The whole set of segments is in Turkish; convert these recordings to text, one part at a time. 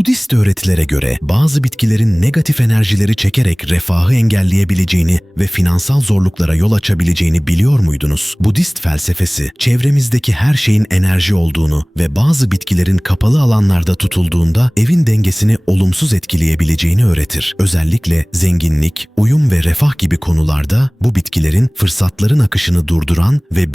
Budist öğretilere göre bazı bitkilerin negatif enerjileri çekerek refahı engelleyebileceğini ve finansal zorluklara yol açabileceğini biliyor muydunuz? Budist felsefesi çevremizdeki her şeyin enerji olduğunu ve bazı bitkilerin kapalı alanlarda tutulduğunda evin dengesini olumsuz etkileyebileceğini öğretir. Özellikle zenginlik, uyum ve refah gibi konularda bu bitkilerin fırsatların akışını durduran ve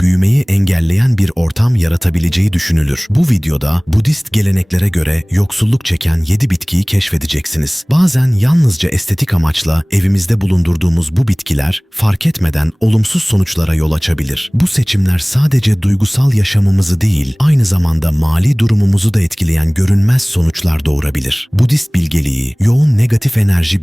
büyümeyi engelleyen bir ortam yaratabileceği düşünülür. Bu videoda Budist geleneklere göre yoksulluk çeken 7 bitkiyi keşfedeceksiniz. Bazen yalnızca estetik amaçla evimizde bulundurduğumuz bu bitkiler fark etmeden olumsuz sonuçlara yol açabilir. Bu seçimler sadece duygusal yaşamımızı değil, aynı zamanda mali durumumuzu da etkileyen görünmez sonuçlar doğurabilir. Budist bilgeliği, yoğun negatif enerji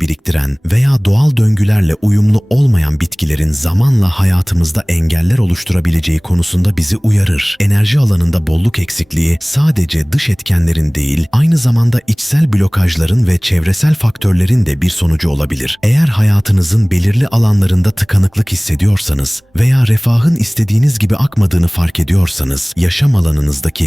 biriktiren veya doğal döngülerle uyumlu olmayan bitkilerin zamanla hayatımızda engeller oluşturabileceği konusunda bizi uyarır. Enerji alanında bolluk eksikliği sadece dış etkenlerin değil, aynı zamanda içsel blokajların ve çevresel faktörlerin de bir sonucu olabilir. Eğer hayatınızın belirli alanlarında tıkanıklık hissediyorsanız veya refahın istediğiniz gibi akmadığını fark ediyorsanız, yaşam alanınızdaki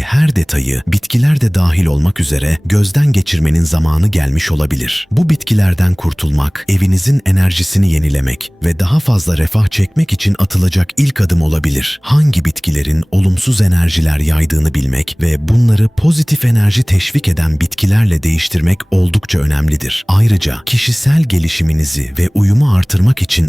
her detayı, bitkiler de dahil olmak üzere gözden geçirmenin zamanı gelmiş olabilir. Bu bitkilerden kurtulmak, evinizin enerjisini yenilemek ve daha fazla refah çekmek için atılacak ilk adım olabilir. Hangi bitkilerin olumsuz enerjiler yaydığını bilmek ve bunları pozitif enerji teşvik eden bitkilerle değiştirmek oldukça önemlidir. Ayrıca kişisel gelişiminizi ve uyumu artırmak için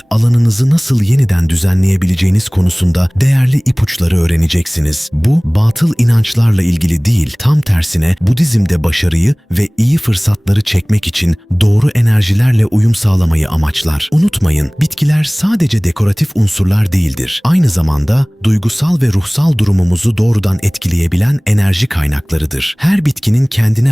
alanınızı nasıl yeniden düzenleyebileceğiniz konusunda değerli ipuçları öğreneceksiniz. Bu batıl inançlarla ilgili değil, tam tersine Budizm'de başarıyı ve iyi fırsatları çekmek için doğru enerjilerle uyum sağlamayı amaçlar. Unutmayın, bitkiler sadece dekoratif unsurlar değildir. Aynı zamanda duygusal ve ruhsal durumumuzu doğrudan etkileyebilen enerji kaynaklarıdır. Her bitkinin kendine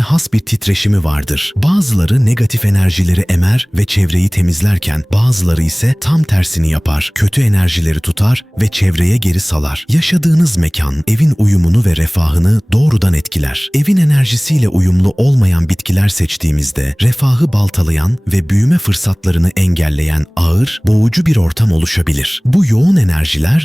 has bir titreşimi vardır. Bazıları negatif enerjileri emer ve çevreyi temizlerken bazıları ise tam tersini yapar. Kötü enerjileri tutar ve çevreye geri salar. Yaşadığınız mekan evin uyumunu ve refahını doğrudan etkiler. Evin enerjisiyle uyumlu olmayan bitkiler seçtiğimizde refahı baltalayan ve büyüme fırsatlarını engelleyen ağır, boğucu bir ortam oluşabilir. Bu yoğun enerjiler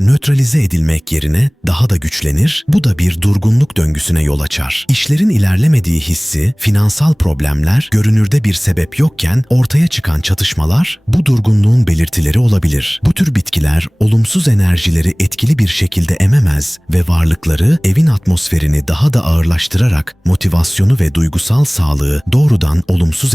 nötralize edilmek yerine daha da güçlenir, bu da bir durgunluk döngüsüne yol açar. İşlerin ilerlemediği hissi, finansal problemler, görünürde bir sebep yokken ortaya çıkan çatışmalar bu durgunluğun belirtileri olabilir. Bu tür bitkiler olumsuz enerjileri etkili bir şekilde ememez ve varlıkları evin atmosferini daha da ağırlaştırarak motivasyonu ve duygusal sağlığı doğrudan olumsuz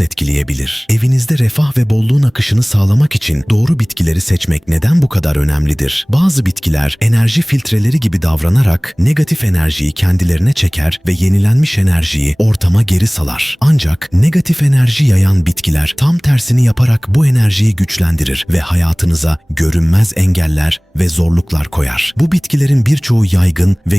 etkileyebilir. Evinizde refah ve bolluğun akışını sağlamak için doğru bitkileri seçmek neden bu kadar önemlidir? Bazı bitkiler enerji filtreleri gibi davranarak negatif enerjiyi kendilerine çeker ve yenilenmiş enerjiyi ortama geri salar. Ancak negatif enerji yayan bitkiler tam tersini yaparak bu enerjiyi güçlendirir ve hayatınıza görünmez engeller ve zorluklar koyar. Bu bitkilerin birçoğu yaygın ve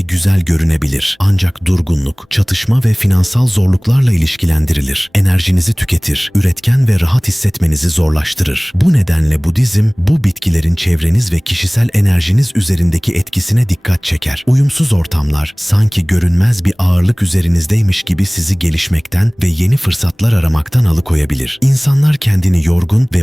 güzel görünebilir. Ancak durgunluk, çatışma ve finansal zorluklarla ilişkilendirilir. Enerjinizi tüketir, üretken ve rahat hissetmenizi zorlaştırır. Bu nedenle Budizm bu bitkilerin çevreniz ve kişisel enerjiniz üzerindeki etkisine dikkat çeker. Uyumsuz ortamlar sanki görünmez bir ağırlık üzerinizdeymiş gibi sizi gelişmekten ve yeni fırsatlar aramaktan alıkoyabilir. İnsanlar kendini yorgun ve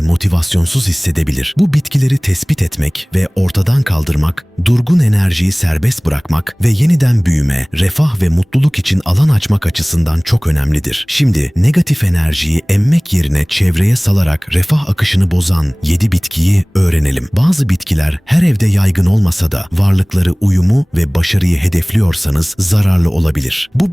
motivasyonsuz hissedebilir. Bu bitkileri tespit etmek ve ortadan kaldırmak, durgun enerjiyi serbest bırakmak ve yeniden büyüme, refah ve mutluluk için alan açmak açısından çok önemlidir. Şimdi negatif enerjiyi emmek yerine çevreye salarak refah akışını bozan 7 bitkiyi öğrenelim. Bazı bitkiler her evde yaygın olmasa da varlıkları uyumu ve başarıyı hedefliyorsanız zararlı olabilir. Bu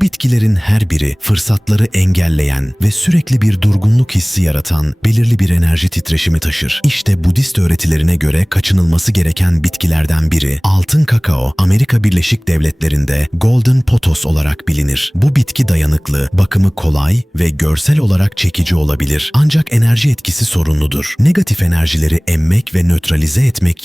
bitkilerin her biri fırsatları engelleyen ve sürekli bir durgunluk hissi yaratan belirli bir enerji titreşimi taşır. İşte Budist öğretilerine göre kaçınılması gereken bitkilerden biri altın kakao Amerika Birleşik Devletleri'nde Golden Potos olarak bilinir. Bu bitki dayanıklı, bakımı kolay ve görsel olarak çekici olabilir. Ancak enerji etkisi sorunludur. Negatif enerjileri emmek ve nötralize etmek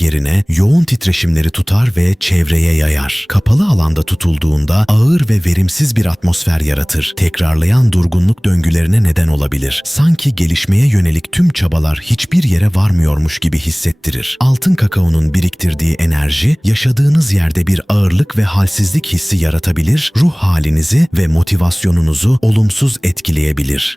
yerine yoğun titreşimleri tutar ve çevreye yayar. Kapalı alanda tutulduğunda ağır ve verimsiz bir atmosfer yaratır. Tekrarlayan durgunluk döngülerine neden olabilir. Sanki gelişmeye yönelik tüm çabalar hiçbir yere varmıyormuş gibi hissettirir. Altın kakaonun biriktirdiği enerji yaşadığınız yerde bir ağırlık ve halsizlik hissi yaratabilir, ruh halinizi ve motivasyonunuzu olumsuz etkileyebilir.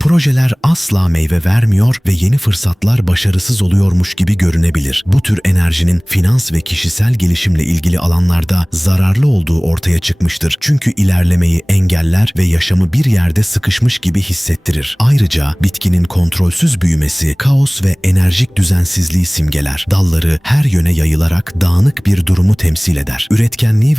Projeler asla meyve vermiyor ve yeni fırsatlar başarısız oluyormuş gibi görünebilir. Bu tür enerjinin finans ve kişisel gelişimle ilgili alanlarda zararlı olduğu ortaya çıkmıştır. Çünkü ilerlemeyi engeller ve yaşamı bir yerde sıkışmış gibi gibi hissettirir. Ayrıca bitkinin kontrolsüz büyümesi, kaos ve enerjik düzensizliği simgeler. Dalları her yöne yayılarak dağınık bir durumu temsil eder. Üretkenliği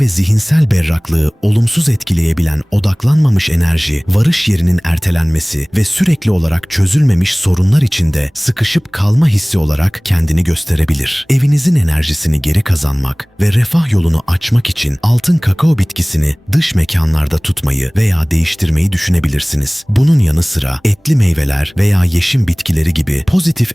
ve zihinsel berraklığı olumsuz etkileyebilen odaklanmamış enerji, varış yerinin ertelenmesi ve sürekli olarak çözülmemiş sorunlar içinde sıkışıp kalma hissi olarak kendini gösterebilir. Evinizin enerjisini geri kazanmak ve refah yolunu açmak için altın kakao bitkisini dış mekanlarda tutmayı veya değiştirmeyi düşünebilirsiniz. Bunun yanı sıra etli meyveler veya yeşim bitkileri gibi pozitif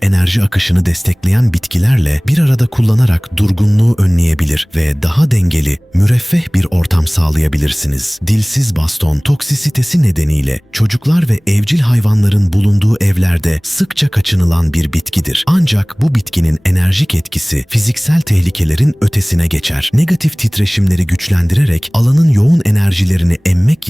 enerji akışını destekleyen bitkilerle bir arada kullanarak durgunluğu önleyebilir ve daha dengeli, müreffeh bir ortam sağlayabilirsiniz. Dilsiz baston toksisitesi nedeniyle çocuklar ve evcil hayvanların bulunduğu evlerde sıkça kaçınılan bir bitkidir. Ancak bu bitkinin enerjik etkisi fiziksel tehlikelerin ötesine geçer. Negatif titreşimleri güçlendirerek alanın yoğun enerjilerini emmek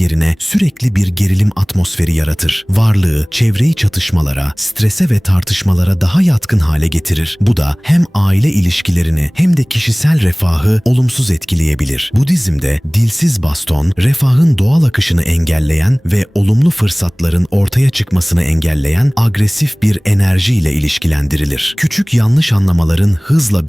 yerine sürekli bir gerilim atmosferi yaratır. Varlığı çevreyi çatışmalara, strese ve tartışmalara daha yatkın hale getirir. Bu da hem aile ilişkilerini hem de kişisel refahı olumsuz etkileyebilir. Budizm'de dilsiz baston, refahın doğal akışını engelleyen ve olumlu fırsatların ortaya çıkmasını engelleyen agresif bir enerji ile ilişkilendirilir. Küçük yanlış anlamaların hızla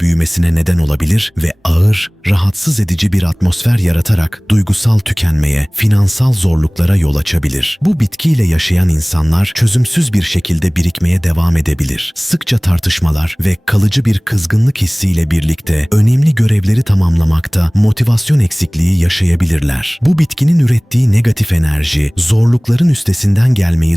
büyümesine neden olabilir ve ağır, rahatsız edici bir atmosfer yaratarak duygusal tükenmeye, finansal zorluklara yol açabilir. Bu bitkiyle yaşayan insanlar çözümsüz bir şekilde birikmeye devam edebilir. Sıkça tartışmalar ve kalıcı bir kızgınlık hissiyle birlikte önemli görevleri tamamlamakta motivasyon eksikliği yaşayabilirler. Bu bitkinin ürettiği negatif enerji, zorlukların üstesinden gelmeyi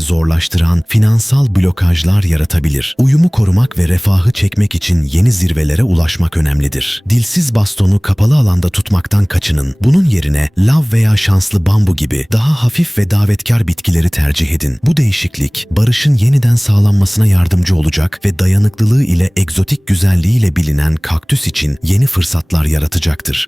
zorlaştıran finansal blokajlar yaratabilir. Uyumu korumak ve refahı çekmek için yeni zirvelere ulaşmak önemlidir. Dilsiz bastonu kapalı alanda tutmaktan kaçının. Bunun yerine lav veya şanslı bambu gibi daha hafif ve davetkar bitkileri tercih edin. Bu değişiklik barışın yeniden sağlanmasına yardımcı olacak ve dayanıklılığı ile egzotik güzelliğiyle bilinen kaktüs için yeni fırsatlar yaratacaktır.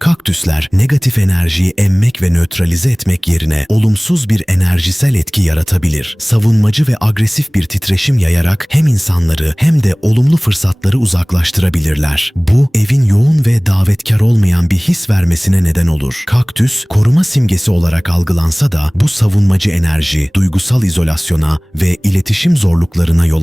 Kaktüsler negatif enerjiyi emmek ve nötralize etmek yerine olumsuz bir enerjisel etki yaratabilir. Savunmacı ve agresif bir titreşim yayarak hem insanları hem de olumlu fırsatları uzaklaştırabilirler. Bu evin yoğun ve davetkar olmayan bir his vermesine neden olur. Kaktüs koruma simgesi olarak algılansa da bu savunmacı enerji duygusal izolasyona ve iletişim zorluklarına yol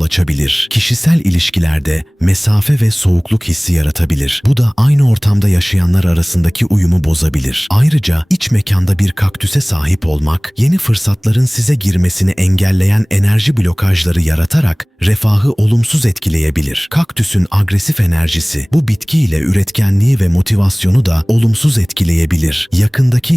açabilir. Kişisel ilişkilerde mesafe ve soğukluk hissi yaratabilir. Bu da aynı ortamda yaşayanlar arasındaki uyumu bozabilir. Ayrıca iç mekanda bir kaktüse sahip olmak, yeni fırsatların size girmesini engelleyen enerji blokajları yaratarak refahı olumsuz etkileyebilir. Kaktüsün agresif enerjisi bu bitkiyle üretkenliği ve motivasyonu da olumsuz etkileyebilir. Yakındaki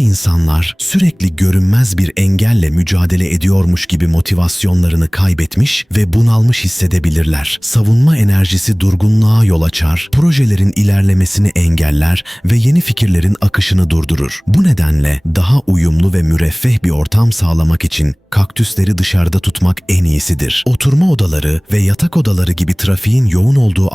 insanlar sürekli görünmez bir engelle mücadele ediyormuş gibi motivasyonlarını kaybetmiş ve bunalmış hissedebilirler. Savunma enerjisi durgunluğa yol açar, projelerin ilerlemesini engeller ve yeni fikirlerin akışını durdurur. Bu nedenle daha uyumlu ve müreffeh bir ortam sağlamak için kaktüsleri dışarıda tutmak en iyisidir. Oturma odaları ve yatak odaları gibi trafiğin yoğun olduğu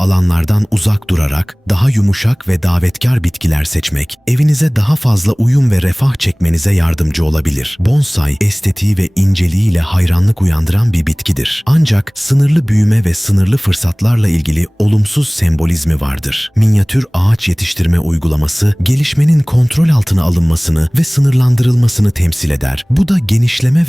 alanlardan uzak durarak daha yumuşak ve davetkar bitkiler seçmek, evinize daha fazla uyum ve refah çekmenize yardımcı olabilir. Bonsai, estetiği ve inceliğiyle hayranlık uyandıran bir bitkidir. Ancak sınırlı büyüme ve sınırlı fırsatlarla ilgili olumsuz sembolizmi vardır. Minyatür ağaç yetiştirme uygulaması, gelişmenin kontrol altına alınmasını ve sınırlandırılmasını temsil eder. Bu da genişleme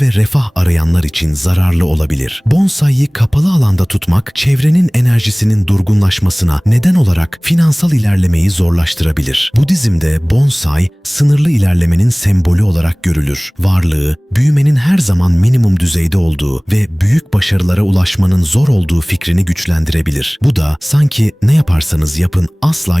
ve refah arayanlar için zararlı olabilir. Bonsai'yi kapalı alanda tutmak, çevrenin enerjisinin durgunlaşmasına neden olarak finansal ilerlemeyi zorlaştırabilir. Budizm'de bonsai, sınırlı ilerlemenin sembolü olarak görülür. Varlığı, büyümenin her zaman minimum düzeyde olduğu ve büyük başarılara ulaşmanın zor olduğu fikrini güçlendirebilir. Bu da sanki ne yaparsanız yapın asla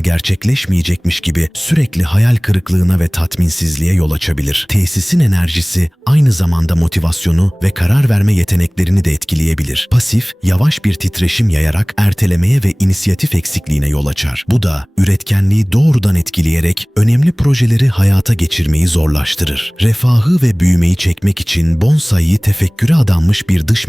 gerçekleşmeyecekmiş gibi sürekli hayal kırıklığına ve tatminsizliğe yol açabilir. Tesisin enerjisi aynı zamanda motivasyonu ve karar verme yeteneklerini de etkileyebilir. Pasif, yavaş bir titreşim yayarak ertelemeye ve inisiyatif eksikliğine yol açar. Bu da üretkenliği doğrudan etkileyerek önemli projeleri hayata geçirmeyi zorlaştırır. Refahı ve büyümeyi çekmek için bonsai'yi tefekküre adanmış bir dış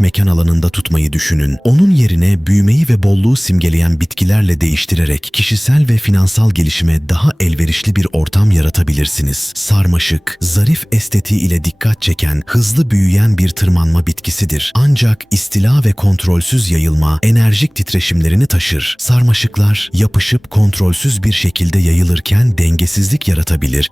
mekan alanında tutmayı düşünün. Onun yerine büyümeyi ve bolluğu simgeleyen bitkilerle değiştirerek kişisel ve finansal gelişime daha elverişli bir ortam yaratabilirsiniz. Sarmaşık, zarif estetiği ile dikkat çeken, hızlı büyüyen bir tırmanma bitkisidir. Ancak istila ve kontrolsüz yayılma enerjik titreşimlerini taşır. Sarmaşıklar yapışıp kontrolsüz bir şekilde yayılırken dengesizlik yaratabilir.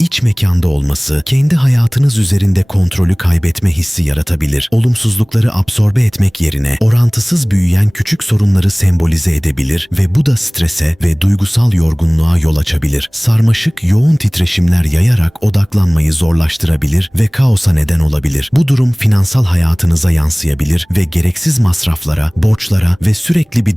İç mekanda olması kendi hayatınız üzerinde kontrolü kaybetme hissi yaratabilir. Olumlu olumsuzlukları absorbe etmek yerine orantısız büyüyen küçük sorunları sembolize edebilir ve bu da strese ve duygusal yorgunluğa yol açabilir. Sarmaşık yoğun titreşimler yayarak odaklanmayı zorlaştırabilir ve kaosa neden olabilir. Bu durum finansal hayatınıza yansıyabilir ve gereksiz masraflara, borçlara ve sürekli bir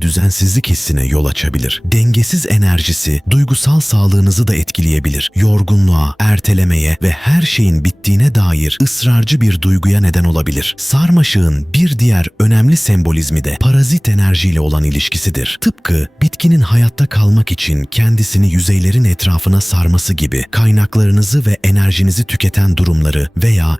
düzensizlik hissine yol açabilir. Dengesiz enerjisi duygusal sağlığınızı da etkileyebilir. Yorgunluğa, ertelemeye ve her şeyin bittiğine dair ısrarcı bir duyguya neden olabilir. Sarmaşığın bir diğer önemli sembolizmi de parazit enerjiyle olan ilişkisidir. Tıpkı bitkinin hayatta kalmak için kendisini yüzeylerin etrafına sarması gibi kaynaklarınızı ve enerjinizi tüketen durumları veya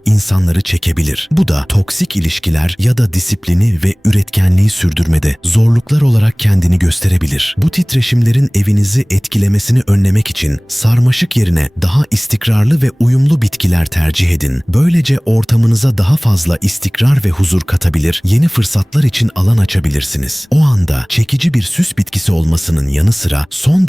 insanları çekebilir. Bu da toksik ilişkiler ya da disiplini ve üretkenliği sürdürmede zorluklar olarak kendini gösterebilir. Bu titreşimlerin evinizi etkilemesini önlemek için sarmaşık yerine daha istikrarlı ve uyumlu bitkiler tercih edin. Böylece ortamınıza daha fazla istikrar ve huzur katabilir, yeni fırsatlar için alan açabilirsiniz. O anda çekici bir süs bitkisi olmasının yanı sıra son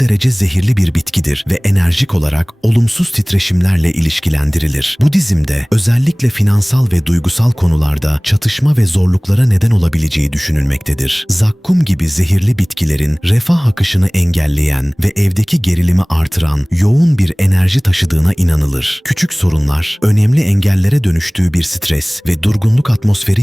derece zehirli bir bitkidir ve enerjik olarak olumsuz titreşimlerle ilişkilendirilir. Budizm'de özellikle finansal ve duygusal konularda çatışma ve zorluklara neden olabileceği düşünülmektedir. Zakkum gibi zehirli bitkilerin refah akışını engelleyen ve evdeki gerilimi artıran yoğun bir enerji taşıdığına inanılır. Küçük sorunlar önemli engellere dönüştüğü bir stres ve durgunluk atmosferi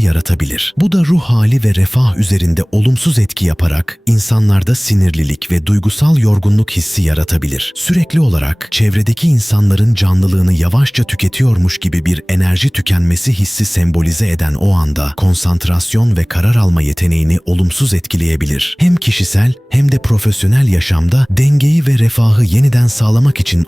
yaratabilir. Bu da ruh hali ve refah üzerinde olumsuz etki yaparak insanlarda sinirlilik ve duygusal yorgunluk hissi yaratabilir. Sürekli olarak çevredeki insanların canlılığını yavaşça tüketiyormuş gibi bir enerji tükenmesi hissi sembolize eden o anda konsantrasyon ve karar alma yeteneğini olumsuz etkileyebilir. Hem kişisel hem de profesyonel yaşamda dengeyi ve refahı yeniden sağlamak için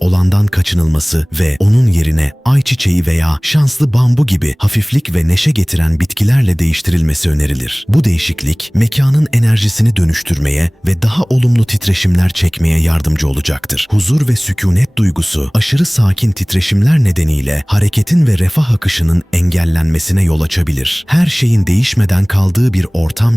olandan kaçınılması ve onun yerine ayçiçeği veya şanslı bambu gibi hafiflik ve neşe getiren bitkilerle değiştirilmesi önerilir. Bu değişiklik mekanın enerjisini dönüştürmeye ve daha olumlu titreşimler çekmeye yardımcı olacaktır. Huzur ve sükunet duygusu aşırı sakin titreşimler nedeniyle hareketin ve refah akışının engellenmesine yol açabilir. Her şeyin değişmeden kaldığı bir ortam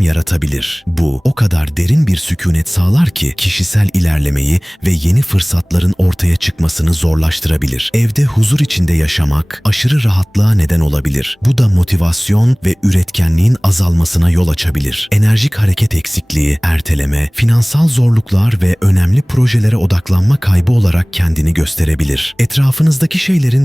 yaratabilir. Bu o kadar derin bir sükunet sağlar ki kişisel ilerlemeyi ve yeni fırsatların ortaya çıkmasını zorlaştırabilir. Evde huzur içinde yaşamak aşırı rahatlığa neden olabilir. Bu da motivasyon ve üretkenliğin azalmasına yol açabilir. Enerjik hareket eksikliği, erteleme, finansal zorluklar ve önemli projelere odaklanma kaybı olarak kendini gösterebilir. Etrafınızdaki şeylerin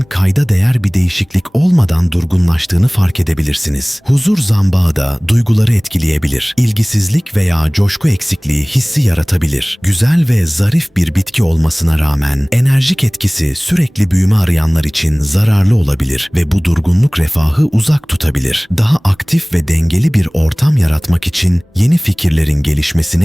kayda değer bir değişiklik olmadan durgunlaştığını fark edebilirsiniz. Huzur zambağı da duyguları etkileyebilir. İlgisizlik veya coşku eksikliği hissi yaratabilir. Güzel ve zarif bir bitki olmasına rağmen enerjik etkisi sürekli büyüme arayanlar için zararlı olabilir ve bu durgunluk refahı uzak tutabilir. Daha aktif ve dengeli bir ortam yaratmak için yeni fikirlerin gelişmesini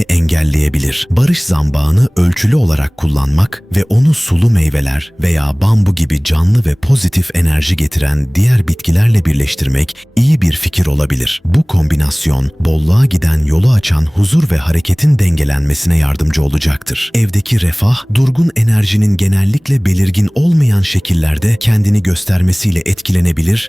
engelleyebilir. Barış zambağını ölçülü olarak kullanmak ve onu sulu meyveler veya bambu gibi canlı ve pozitif enerji getiren diğer bitkilerle birleştirmek iyi bir fikir olabilir. Bu kombinasyon bolluğa giden yolu açan huzur ve hareketin dengelenmesine yardımcı olacaktır. Evdeki refah, durgun enerjinin genellikle belirgin olmayan şekillerde kendini göstermesiyle etkilenebilir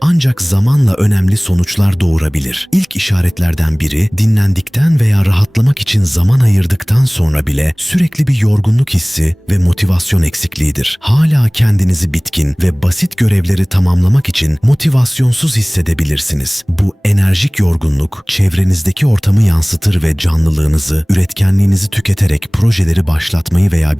ancak zamanla önemli sonuçlar doğurabilir. İlk işaretlerden biri dinlendikten veya rahatlamak için zaman ayırdıktan sonra bile sürekli bir yorgunluk hissi ve motivasyon eksikliğidir. Hala kendinizi bitkin ve basit görevleri tamamlamak için motivasyonsuz hissedebilirsiniz. Bu enerjik yorgunluk çevrenizdeki ortamı yansıtır ve canlılığınızı, üretkenliğinizi tüketerek projeleri başlatmayı veya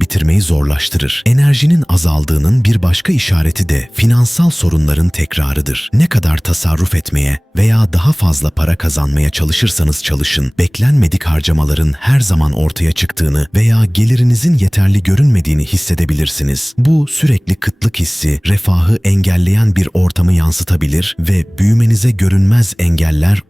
bitirmeyi zorlaştırır. Enerjinin azaldığının bir başka işareti de finansal sorunların tekrarıdır. Ne kadar tasarruf etmeye veya daha fazla para kazanmaya çalışırsanız çalışın, beklenmedik harcamaların her zaman ortaya çıktığını veya gelirinizin yeterli görünmediğini hissedebilirsiniz. Bu sürekli kıtlık hissi, refahı engelleyen bir ortamı yansıtabilir ve büyümenize görünmez engeller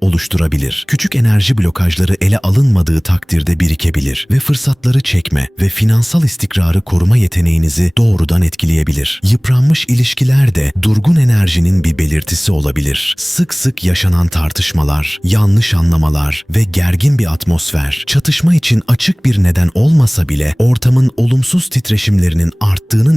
oluşturabilir. Küçük enerji blokajları ele alınmadığı takdirde birikebilir ve fırsatları çekme ve finansal istikrarı koruma yeteneğinizi doğrudan etkileyebilir. Yıpranmış ilişkiler de durgun enerjinin bir belirtisi olabilir. Sık sık yaşanan tartışmalar, yanlış anlamalar ve gergin bir atmosfer, çatışma için açık bir neden olmasa bile ortamın olumsuz titreşimlerinin arttığının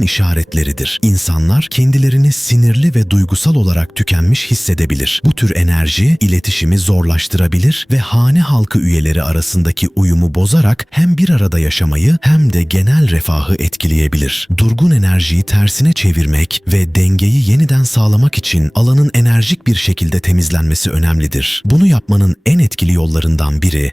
işaretleridir. İnsanlar kendilerini sinirli ve duygusal olarak tükenmiş hissedebilir. Bu tür enerji iletişimi zorlaştırabilir ve hane halkı üyeleri arasındaki uyumu bozarak hem bir arada yaşamayı hem de genel refahı etkileyebilir. Durgun enerjiyi tersine çevirmek ve dengeyi yeniden sağlamak için alanın enerjik bir şekilde temizlenmesi temizlenmesi önemlidir. Bunu yapmanın en etkili yollarından biri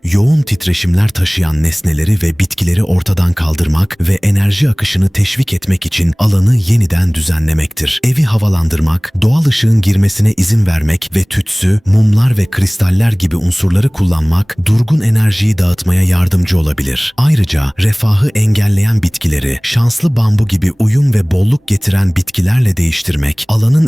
yoğun titreşimler taşıyan nesneleri ve bitkileri ortadan kaldırmak ve enerji akışını teşvik etmek için alanı yeniden düzenlemektir. Evi havalandırmak, doğal ışığın girmesine izin vermek ve tütsü, mumlar ve kristaller gibi unsurları kullanmak durgun enerjiyi dağıtmaya yardımcı olabilir. Ayrıca refahı engelleyen bitkileri şanslı bambu gibi uyum ve bolluk getiren bitkilerle değiştirmek, alanın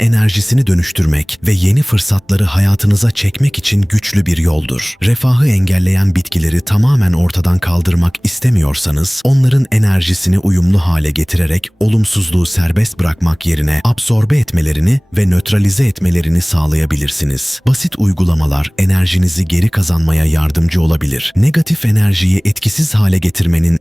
enerjisini dönüştürmek ve yeni fırsatları hayatınıza çekmek için güçlü bir yoldur. Refahı engelleyen bitkileri tamamen ortadan kaldırmak istemiyorsanız, onların enerjisini uyumlu hale getirerek olumsuzluğu serbest bırakmak yerine absorbe etmelerini ve nötralize etmelerini sağlayabilirsiniz. Basit uygulamalar enerjinizi geri kazanmaya yardımcı olabilir. Negatif enerjiyi etkisiz hale getirmenin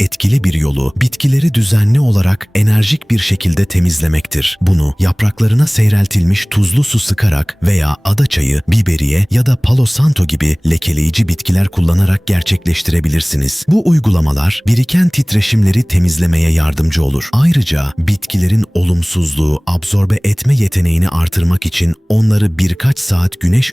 etkili bir yolu, bitkileri düzenli olarak enerjik bir şekilde temizlemektir. Bunu yapraklarına seyreltilmiş tuzlu su sıkarak veya ada çayı, biberiye ya da palo santo gibi lekeleyici bitkiler kullanarak gerçekleştirebilirsiniz. Bu uygulamalar biriken titreşimleri temizlemeye yardımcı olur. Ayrıca bitkilerin olumsuzluğu absorbe etme yeteneğini artırmak için onları birkaç saat güneş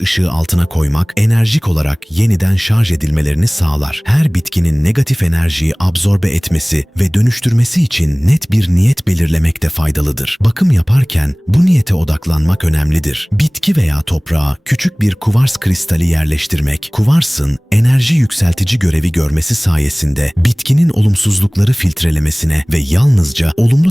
ışığı altına koymak enerjik olarak yeniden şarj edilmelerini sağlar. Her bitkinin negatif enerjiyi absorbe etmesi ve dönüştürmesi için net bir niyet belirlemekte faydalıdır. Bakım yaparken bu niyete odaklanmak önemlidir. Bitki veya toprağa küçük bir kuvars kristali yerleştirmek, kuvarsın enerji yükseltici görevi görmesi sayesinde bitkinin olumsuzlukları filtrelemesine ve yalnızca olumlu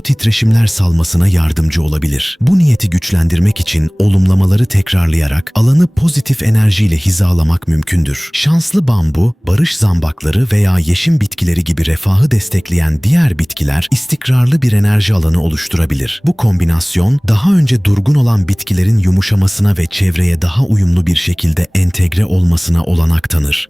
titreşimler salmasına yardımcı olabilir. Bu niyeti güçlendirmek için olumlamaları tekrarlayarak alanı pozitif enerjiyle hizalamak mümkündür. Şanslı bambu, barış zambakları veya yeşim bitkileri gibi refahı destekleyen diğer bitkiler istikrarlı bir enerji alanı oluşturabilir. Bu kombinasyon daha önce durgun olan bitkilerin yumuşamasına ve çevreye daha uyumlu bir şekilde entegre olmasına olanak tanır.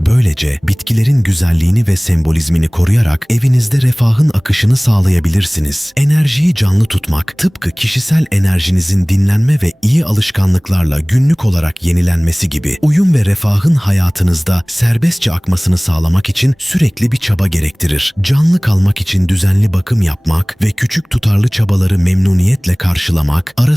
Böylece bitkilerin güzelliğini ve sembolizmini koruyarak evinizde refahın akışını sağlayabilirsiniz. Enerjiyi canlı tutmak tıpkı kişisel enerjinizin dinlenme ve iyi alışkanlıklarla günlük olarak yenilenmesi gibi uyum ve refahın hayatınızda serbestçe akmasını sağlamak için sürekli bir çaba gerektirir. Canlı kalmak için düzenli bakım yapmak ve küçük tutarlı çabaları memnuniyetle karşılamak ara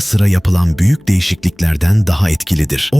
sıra yapılan büyük değişikliklerden daha etkilidir.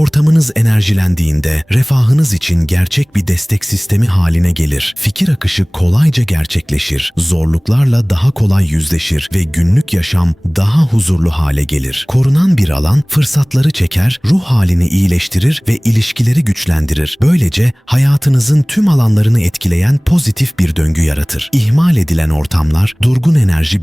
Ortamınız enerjilendiğinde refahınız için gerçek bir destek sistemi haline gelir. Fikir akışı kolayca gerçekleşir. Zorluklarla daha kolay yüzleşir ve günlük yaşam daha huzurlu hale gelir. Korunan bir alan fırsatları çeker, ruh halini iyileştirir ve ilişkileri güçlendirir. Böylece hayatınızın tüm alanlarını etkileyen pozitif bir döngü yaratır. İhmal edilen ortamlar durgun enerji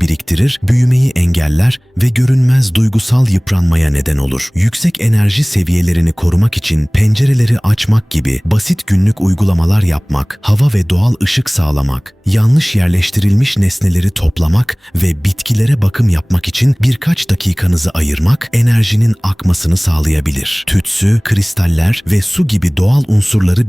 biriktirir, büyümeyi engeller ve görünmez duygusal yıpranmaya neden olur. Yüksek enerji seviyelerini korumak için pencereleri açmak gibi basit günlük uygulamalar yapmak, hava ve doğal ışık sağlamak, yanlış yerleştirilmiş nesneleri toplamak ve bitkilere bakım yapmak için birkaç dakikanızı ayırmak enerjinin akmasını sağlayabilir. Tütsü, kristaller ve su gibi doğal unsurları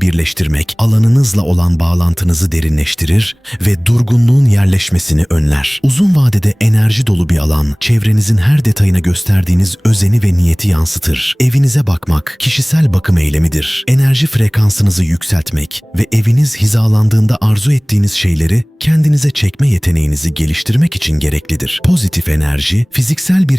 birleştirmek alanınızla olan bağlantınızı derinleştirir ve durgunluğun yerleşmesini önler. Uzun vadede enerji dolu bir alan, çevrenizin her detayına gösterdiğiniz özeni ve niyeti yansıtır. Evinize bakmak kişisel bakım eylemidir. Enerji frekansınızı yükseltmek ve eviniz hizalandığında arzu ettiğiniz şeyleri kendinize çekme yeteneğinizi geliştirmek için gereklidir. Pozitif enerji fiziksel bir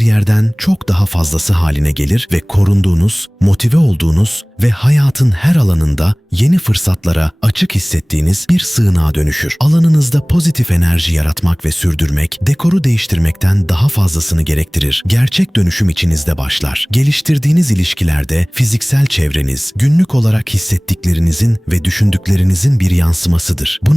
yerden çok daha fazlası haline gelir ve korunduğunuz, motive olduğunuz ve hayatın her alanında yeni fırsatlara açık hissettiğiniz bir sığınağa dönüşür. Alanınızda pozitif enerji yaratmak ve sürdürmek, dekoru değiştirmekten daha fazlasını gerektirir. Gerçek dönüşüm içinizde başlar. Geliştirdiğiniz ilişkilerde fiziksel çevreniz, günlük olarak hissettiklerinizin ve düşündüklerinizin bir yansımasıdır. Bu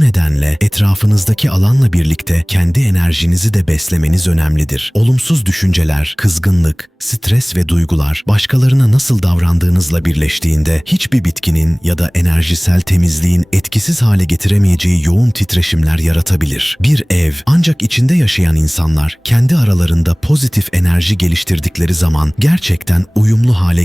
nedenle etrafınızdaki alanla birlikte kendi enerjinizi de beslemeniz önemlidir. Olumsuz düşünceler, kızgınlık, stres ve duygular başkalarına nasıl davrandığınızla birleştiğinde hiçbir bitkinin ya da enerjisel temizliğin etkisiz hale getiremeyeceği yoğun titreşimler yaratabilir. Bir ev ancak içinde yaşayan insanlar kendi aralarında pozitif enerji geliştirdikleri zaman gerçekten uyumlu hale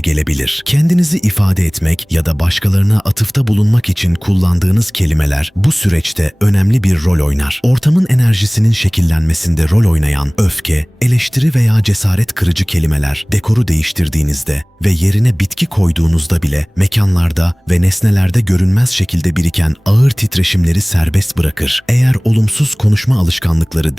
gelebilir. Kendinizi ifade etmek ya da başkalarına atıfta bulunmak için kullandığınız kelimeler bu süreçte önemli bir rol oynar. Ortamın enerjisinin şekillenmesinde rol oynayan öfke, eleştiri veya cesaret kırıcı kelimeler dekoru değiştirdiğinizde ve yerine bitki koyduğunuzda bile mekanlarda ve nesnelerde görünmez şekilde biriken ağır titreşimleri serbest bırakır. Eğer olumsuz konuşma alışkanlıkları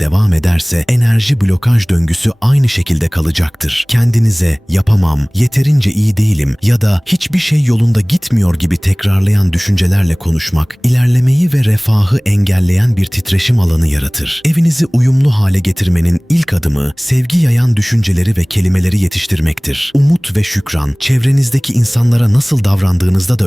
devam ederse enerji blokaj döngüsü aynı şekilde kalacaktır. Kendinize yapamam, yeterince iyi değilim ya da hiçbir şey yolunda gitmiyor gibi tekrarlayan düşüncelerle konuşmak, ilerlemeyi ve refahı engelleyen bir titreşim alanı yaratır. Evinizi uyumlu hale getirmenin ilk adımı sevgi yayan düşünceleri ve kelimeleri yetiştirmektir. Umut ve şükran çevrenizdeki insanlara nasıl davrandığınızda da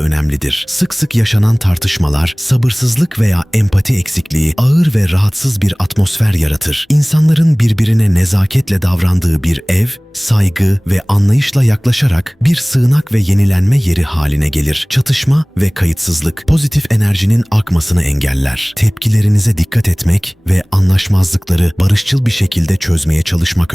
önemlidir. Sık sık yaşanan tartışmalar, sabırsızlık veya empati eksikliği ağır ve rahatsız bir atmosfer yaratır. İnsanların birbirine nezaketle davrandığı bir ev, saygı ve anlayışla yaklaşarak bir sığınak ve yenilenme yeri haline gelir. Çatışma ve kayıtsızlık pozitif enerjinin akmasını engeller. Tepkilerinize dikkat etmek ve anlaşmazlıkları barışçıl bir şekilde çözmeye çalışmak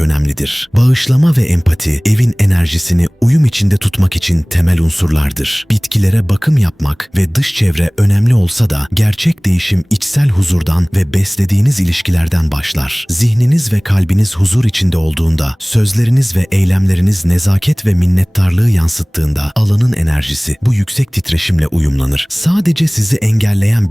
önemlidir. Bağışlama ve empati evin enerjisini uyum içinde tutmak için temel unsurlardır. Bitkilere bakım yapmak ve dış çevre önemli olsa da gerçek değişim içsel huzurdan ve beslediğiniz ilişkilerden başlar. Zihniniz ve kalbiniz huzur içinde olduğunda, sözleriniz ve eylemleriniz nezaket ve minnettarlığı yansıttığında alanın enerjisi bu yüksek titreşimle uyumlanır. Sadece sizi engelleyen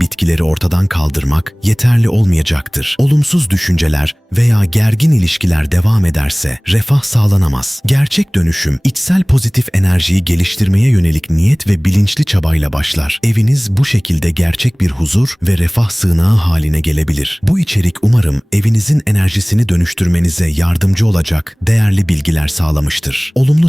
bitkileri ortadan kaldırmak yeterli olmayacaktır. Olumsuz düşünceler veya gergin ilişkiler devam ederse refah sağlanamaz. Gerçek dönüşüm içsel pozitif enerjiyi geliştirmeye yönelik niyet ve bilinçli çabayla başlar. Eviniz bu şekilde gerçek bir huzur ve refah sığınağı haline gelebilir. Bu içerik umarım evinizin enerjisini dönüştürmenize yardımcı olacak değerli bilgiler sağlamıştır. Olumlu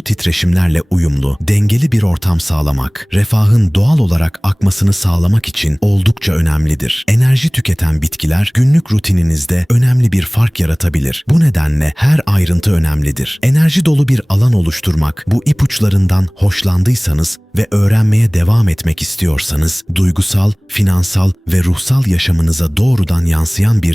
titreşimlerle uyumlu, dengeli bir ortam sağlamak, refahın doğal olarak akmasını sağlamak için oldukça önemlidir. Enerji tüketen bitkiler günlük rutininizde önemli bir fark yaratabilir. Bu nedenle her ayrıntı önemlidir. Enerji dolu bir alan oluşturmak, bu ipuçlarından hoşlandıysanız ve öğrenmeye devam etmek istiyorsanız duygusal, finansal ve ruhsal yaşamınıza doğrudan yansıyan bir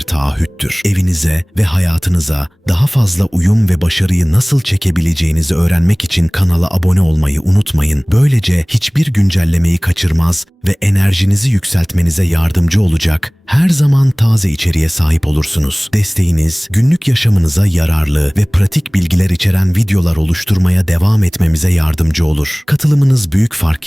taahhüttür. Evinize ve hayatınıza daha fazla uyum ve başarıyı nasıl çekebileceğinizi öğrenmek için kanala abone olmayı unutmayın. Böylece hiçbir güncellemeyi kaçırmaz ve enerjinizi yükseltmenize yardımcı olacak her zaman taze içeriğe sahip olursunuz. Desteğiniz günlük yaşamınıza yararlı ve pratik bilgiler içeren videolar oluşturmaya devam etmemize yardımcı olur. Katılımınız büyük fark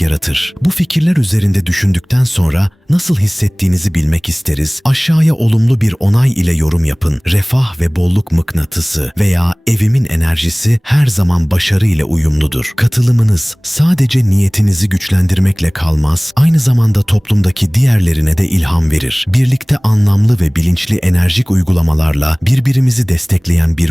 yaratır. Bu fikirler üzerinde düşündükten sonra nasıl hissettiğinizi bilmek isteriz. Aşağıya olumlu bir onay ile yorum yapın. Refah ve bolluk mıknatısı veya evimin enerjisi her zaman başarı ile uyumludur. Katılımınız sadece niyetinizi güçlendirmekle kalmaz, aynı zamanda toplumdaki diğerlerine de ilham verir. Birlikte anlamlı ve bilinçli enerjik uygulamalarla birbirimizi destekleyen bir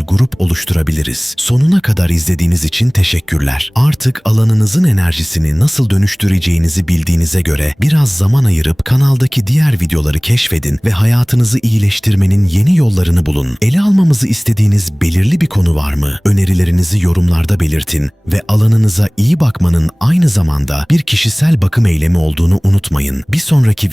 grup oluşturabiliriz. Sonuna kadar izlediğiniz için teşekkürler. Artık alanınızın enerjisini nasıl dönüştüreceğinizi bildiğinize göre biraz zaman ayırıp kanaldaki diğer videoları keşfedin ve hayatınızı iyileştirmenin yeni yollarını bulun. Ele almamızı istediğiniz belirli bir konu var mı? Önerilerinizi yorumlarda belirtin ve alanınıza iyi bakmanın aynı zamanda bir kişisel bakım eylemi olduğunu unutmayın. Bir sonraki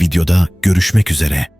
videoda görüşmek üzere.